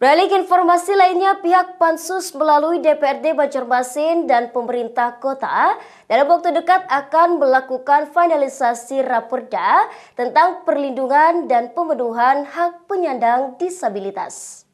Beralih informasi lainnya, pihak Pansus melalui DPRD Banjarmasin dan pemerintah kota dalam waktu dekat akan melakukan finalisasi raperda tentang perlindungan dan pemenuhan hak penyandang disabilitas.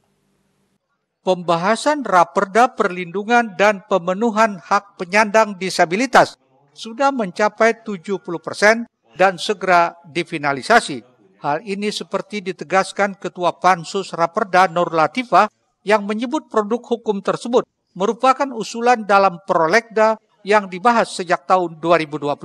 Pembahasan raperda perlindungan dan pemenuhan hak penyandang disabilitas sudah mencapai 70 persen dan segera difinalisasi Hal ini seperti ditegaskan Ketua Pansus Raperda Nur Latifah yang menyebut produk hukum tersebut merupakan usulan dalam prolegda yang dibahas sejak tahun 2021.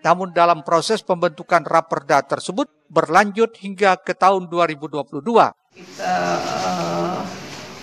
Namun dalam proses pembentukan raperda tersebut berlanjut hingga ke tahun 2022. Kita uh,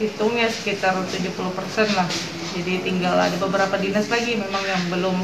hitungnya sekitar 70 persen lah. Jadi tinggal ada beberapa dinas lagi memang yang belum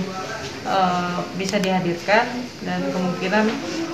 uh, bisa dihadirkan dan kemungkinan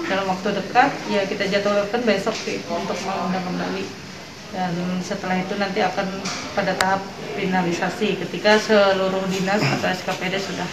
dalam waktu dekat ya kita jadwalkan besok sih untuk mengundang kembali dan setelah itu nanti akan pada tahap finalisasi ketika seluruh dinas atau SKPD sudah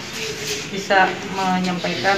bisa menyampaikan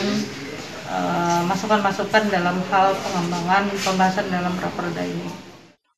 eh, masukan-masukan uh, dalam hal pengembangan pembahasan dalam raperda ini.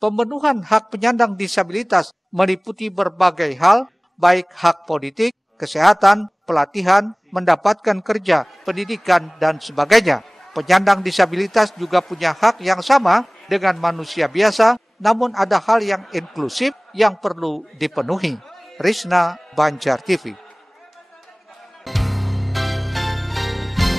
Pemenuhan hak penyandang disabilitas meliputi berbagai hal, baik hak politik, kesehatan, pelatihan, mendapatkan kerja, pendidikan, dan sebagainya. Penyandang disabilitas juga punya hak yang sama dengan manusia biasa, namun ada hal yang inklusif yang perlu dipenuhi. Risna Banjar TV